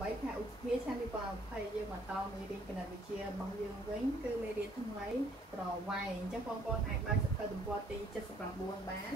ខែឧសភាឆ្នាំ2020យើងបន្តមេរៀនគណិតវិទ្យារបស់យើងវិញគឺមេរៀនថ្មីប្រវែងអញ្ចឹងបងប្អូនអាចបើកសៀវភៅទំព័រទី79បាន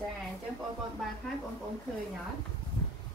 ចាអញ្ចឹងបងប្អូនបើកហើយបងប្អូនឃើញអត់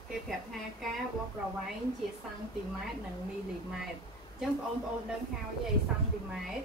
គេប្រាប់ថាការវាស់ប្រវែងជាសង់ទីម៉ែត្រនិងមីលីម៉ែត្រអញ្ចឹងបងប្អូនដឹងហើយអីសង់ទីម៉ែត្រ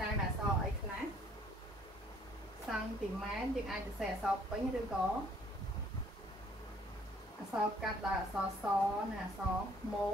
តាមអក្សរអីខ្លះសង់ទីម៉ែត្រយើងអាចសរសេរអក្សរពេញឬក៏ អក្សរកាត់ដោយអក្សរសនិងអក្សរម៉ូ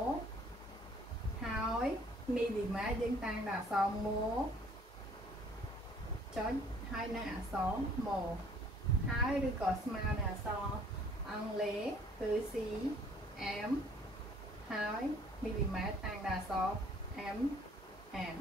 ហើយមីលីម៉ែត្រយើងតាំងដោយអក្សរម៉ូចុចហើយនឹងអក្សរម៉ូហើយឬក៏ស្មើនឹងអក្សរអង់គ្លេសគឺ C M ហើយមីលីម៉ែត្រតាំងដោយអក្សរ M N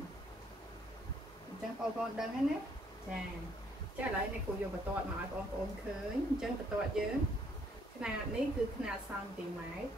អញ្ចឹងបងប្អូនដឹងហើយណាចាចាឥឡូវនេះគ្រូយកបន្ទាត់មកឲ្យបងប្អូនឃើញអញ្ចឹងបន្ទាត់យើង ຂະຫນາດនេះគឺຂະຫນາດសង់ទីម៉ែត្រ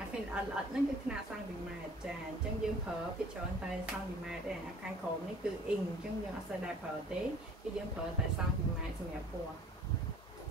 អាខិនអត់អត់ហ្នឹងគឺຂະຫນາດសង់ទីម៉ែត្រចាអញ្ចឹងយើងប្រើភាគច្រើនតែសង់ទីម៉ែត្រទេអាខាងក្រោមនេះគឺអ៊ីងអញ្ចឹងយើងអត់សូវដែរប្រើទេគឺយើងប្រើតែសង់ទីម៉ែត្រសម្រាប់ពណ៌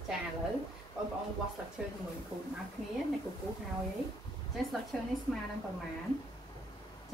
ចាឥឡូវបងប្អូនវាស់ស្លឹកឈើជាមួយគ្រូដល់គ្នាអ្នកគ្រូគូហើយអីចាស្លឹកឈើនេះស្មើនឹងប្រមាណ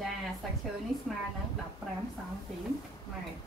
ចាស្លឹកឈើនេះស្មើនឹង15សង់ទីម៉ែត្រ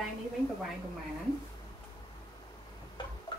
ដៃនេះវិញប្រវែងប្រមាណ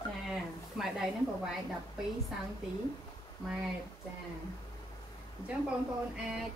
ចាខ្មៅដៃហ្នឹងប្រវែង12សង់ទីម៉ែត្រចាអញ្ចឹងបងប្អូនអាច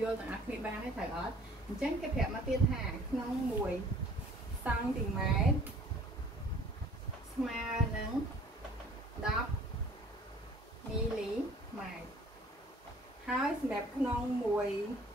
យល់ទាំងអស់គ្នាបានទេត្រូវអត់អញ្ចឹងគេប្រាប់មកទៀតថាក្នុង1សង់ទីម៉ែត្រស្មើនឹង10មីលីម៉ែត្រហើយសម្រាប់ក្នុង1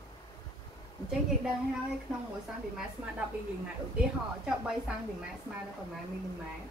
អញ្ចឹងយើងដឹងហើយក្នុង1សង់ទីម៉ែត្រស្មើ10មីលីម៉ែត្រឧទាហរណ៍ចុះ3សង់ទីម៉ែត្រស្មើនឹងប្រមាណមីលីម៉ែត្រ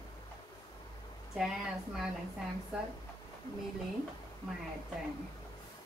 ចាស្មើនឹង30មីលីម៉ែត្រចា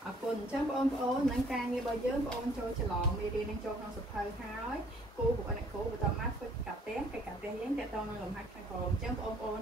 អរគុណអញ្ចឹងបងប្អូននឹងការងាររបស់យើងបងប្អូនចូលច្រឡំមេរៀននឹងចូលក្នុងសភៅហើយគូពួកអ្នកគ្រូបន្តមកធ្វើកាត់ផ្ទះកិច្ចកាត់ផ្ទះយើងតើតនឹងលំហាត់ខាងក្រោមអញ្ចឹងបងប្អូន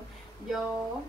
យក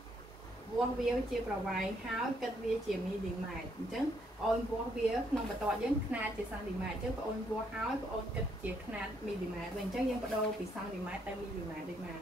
វាស់វាជាប្រវែងហើយគិតវាជាមីលីម៉ែត្រអញ្ចឹង អូនវាស់វាក្នុងបន្ទាត់យើងខ្នាតជាសង់ទីម៉ែត្រអញ្ចឹងបងអូនវាស់ហើយបងអូនគិតជាខ្នាតមីលីម៉ែត្រវិញអញ្ចឹងយើងបដូរពីសង់ទីម៉ែត្រទៅមីលីម៉ែត្រដូចមក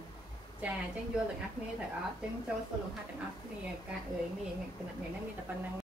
ចាអញ្ចឹងយល់ទាំងអស់គ្នាទៅអត់អញ្ចឹងចូលចូលលំហាត់ទាំងអស់គ្នាការអើយនេះគណិតថ្ងៃនេះមានតែប៉ុណ្្នឹង